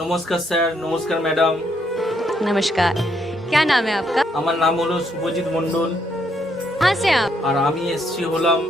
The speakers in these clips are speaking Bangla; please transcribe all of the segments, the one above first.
নমস্কার স্যার নমস্কার ম্যাডাম नमस्कार क्या नाम है आपका আমার নাম হলো শুভজিৎ মণ্ডল कहाँ से आप আর আমি এসছি হলাম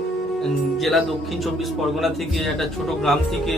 উম, জেলা দক্ষিণ চব্বিশ পরগনা থেকে একটা ছোট গ্রাম থেকে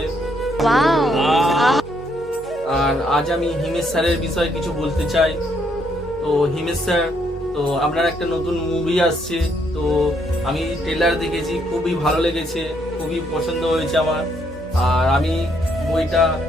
वाओ আর আজ আমি হিমেশ স্যারের বিষয়ে কিছু বলতে চাই তো হিমেশ স্যার তো আপনার একটা নতুন মুভি আসছে তো আমি ট্রেলার দেখেছি খুবই ভালো লেগেছে খুবই পছন্দ হয়েছে আমার আর আমি বইটা আহ,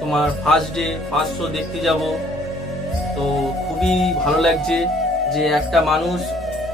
তোমার ফার্স্ট ডে ফার্স্ট শো দেখতে যাব। তো খুবই ভালো লাগছে যে একটা মানুষ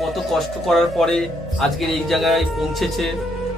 কত কষ্ট করার পরে আজকের এই জায়গায় পৌঁছেছে।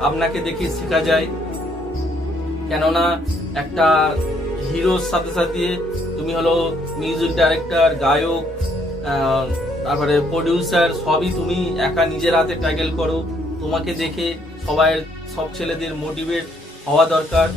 আপনাকে দেখে শেখা যায়। কেননা একটা হিরোর সাথে সাথে তুমি হলো মিউজিক ডাইরেক্টর গায়ক তারপরে প্রডিউসার সবই তুমি একা নিজের হাতে ট্যাগেল করো। তোমাকে দেখে সবাই, সব ছেলেদের মোটিভেট হওয়া দরকার।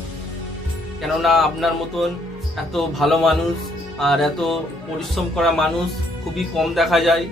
কেননা আপনার মতন এত ভালো মানুষ আর এত পরিশ্রম করা মানুষ খুবই কম দেখা যায়।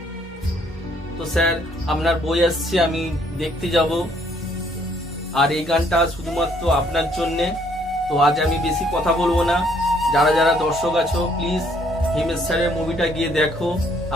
তো স্যার, আপনার বই আসছে, আমি দেখতে যাব। আর এই গানটা শুধুমাত্র আপনার জন্যে। তো আজ আমি বেশি কথা বলব না। যারা যারা দর্শক আছো প্লিজ হিমেশ স্যারের মুভিটা গিয়ে দেখো।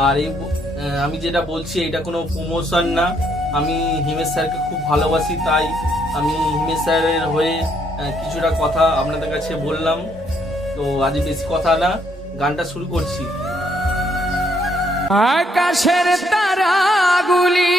আর এই আমি যেটা বলছি, এটা কোনো প্রমোশন না। আমি হিমেশ স্যারকে খুব ভালোবাসি, তাই আমি হিমেশ স্যারের হয়ে কিছুটা কথা আপনাদের কাছে বললাম। তো আজ বেশি কথা না, গানটা শুরু করছি। আকাশের তারাগুলি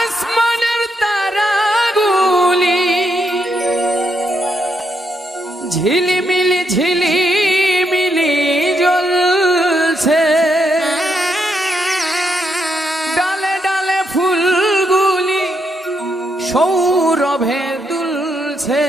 আসমানের তারাগুলি ঝিলিমিলি ঝিলিমিলি সৌরভে দুলছে।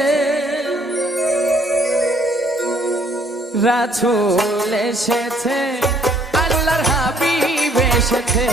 রাছুল এসেছে আল্লাহর হাবিব এসেছে।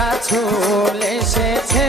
রাছুল এসেছে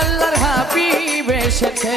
আল্লাহর হাবিব এসেছে।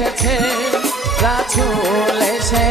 এসেছে রাসূল এসেছে